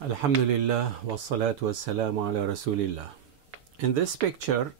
Alhamdulillah wassalatu wassalamu ala Rasulillah. In this picture,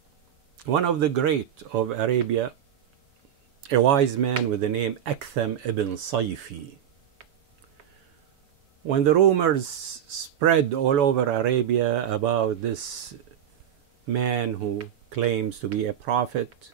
one of the great of Arabia, a wise man with the name Aktham ibn Sayfi. When the rumors spread all over Arabia about this man who claims to be a prophet,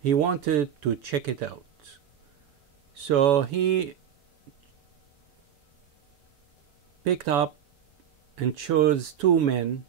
he wanted to check it out. So he picked up and chose two men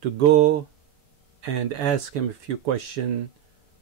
to go and ask him a few questions,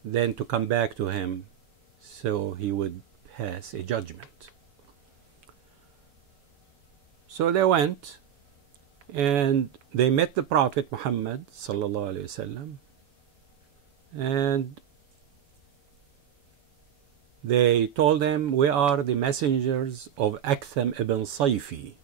then to come back to him so he would pass a judgment. So they went and they met the Prophet Muhammad wasallam and they told him we are the messengers of Aktham ibn Sayfi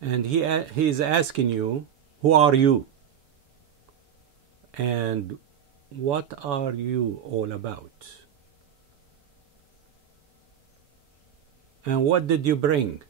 and he he is asking you who are you? And what are you all about? And what did you bring?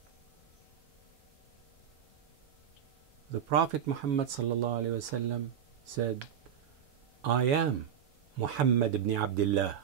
The prophet muhammad said i am muhammad ibn abdullah.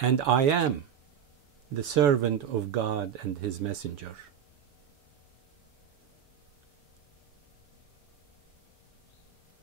And i am the servant of god and his messenger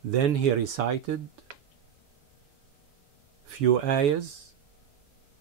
Then he recited few ayahs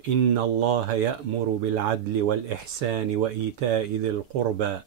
إن الله يأمر بالعدل والإحسان وإيتاء ذي القربى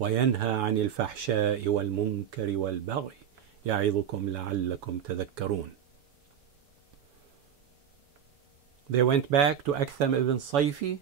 وينهى عن الفحشاء والمنكر والبغي يعظكم لعلكم تذكرون They went back to Aktham ibn Sayfi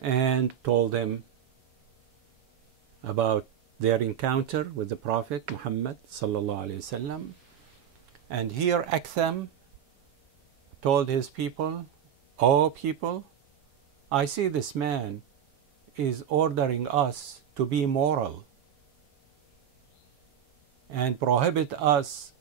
and told him about their encounter with the Prophet Muhammad. And here Aktham told his people, "O people, I see this man is ordering us to be moral and prohibit us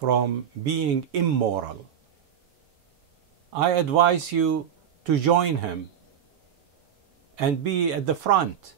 from being immoral. I advise you to join him and be at the front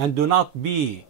and do not be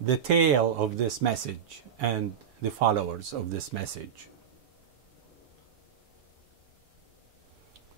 the tail of this message and the followers of this message.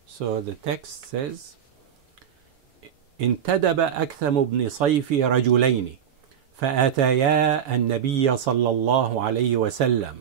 So the text says, انتدب أكثم بن صيف رجلين فأتيا النبي صلى الله عليه وسلم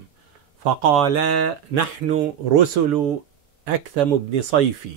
فقالا نحن رسل أكثم بن صيف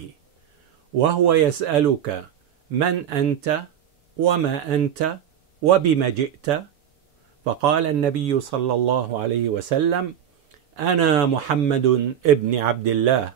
وهو يسألك من أنت وما أنت وبما جئت. فقال النبي صلى الله عليه وسلم أنا محمد ابن عبد الله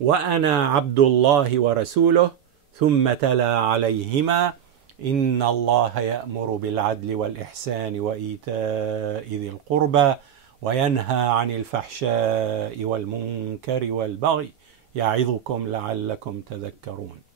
وأنا عبد الله ورسوله ثم تلا عليهما إن الله يأمر بالعدل والإحسان وإيتاء ذي القربى وينهى عن الفحشاء والمنكر والبغي يعظكم لعلكم تذكرون.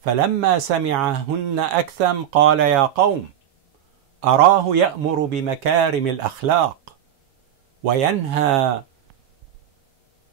فلما سمعهن أكثم قال يا قوم أراه يأمر بمكارم الأخلاق وينهى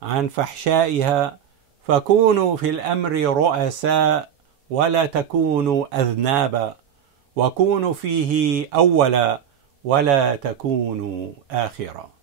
عن فحشائها فكونوا في الأمر رؤساء ولا تكونوا أذنابا وكونوا فيه أولا ولا تكونوا آخرا.